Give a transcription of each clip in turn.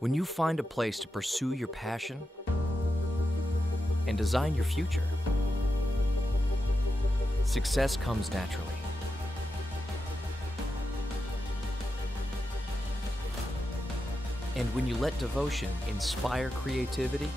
When you find a place to pursue your passion and design your future, success comes naturally. And when you let devotion inspire creativity,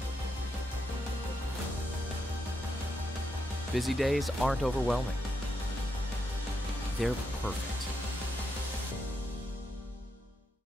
busy days aren't overwhelming. They're perfect.